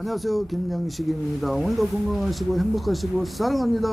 안녕하세요. 김영식입니다. 오늘도 건강하시고 행복하시고 사랑합니다.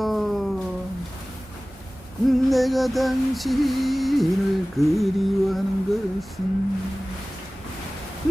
내가 당신을 그리워하는 것은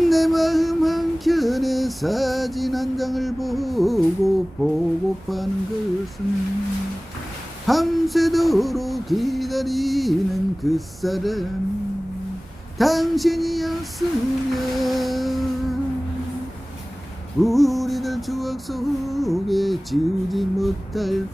내 마음 한켠에 사진 한 장을 보고 보고파는 것은 밤새도록 기다리는 그 사람 당신이었으면 우리들 추억 속에 지우지 못할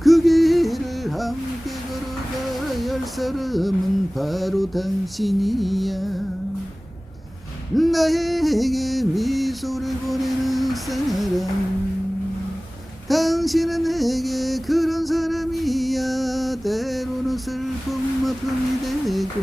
그 길을 함께 걸어가야 할 사람은 바로 당신이야. 나에게 미소를 보내는 사람. 당신은 내게 그런 사람이야. 때로는 슬픔 아픔이 되고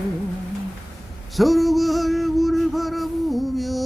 서로 그 얼굴을 바라보며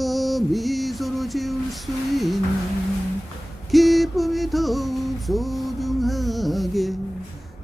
수 있는 기쁨이 더욱 소중하게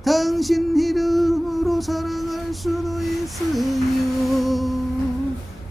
당신 이름으로 사랑할 수도 있어요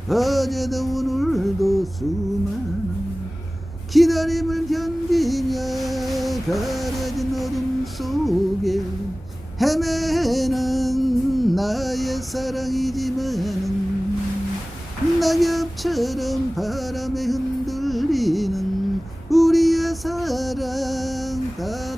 어제도 오늘도 수많은 기다림을 견디며 가려진 어둠 속에 헤매는 나의 사랑이지만은 낙엽처럼 바람에 흔들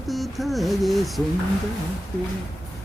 따뜻하게 손잡고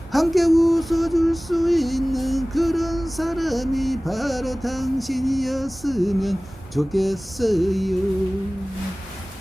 함께 웃어줄 수 있는 그런 사람이 바로 당신이었으면 좋겠어요.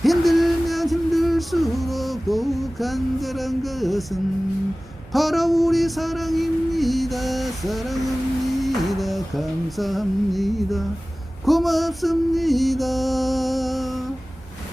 힘들면 힘들수록 더욱 간절한 것은 바로 우리 사랑입니다. 사랑합니다. 감사합니다. 고맙습니다.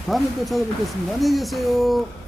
다음에 또 찾아뵙겠습니다. 안녕히 계세요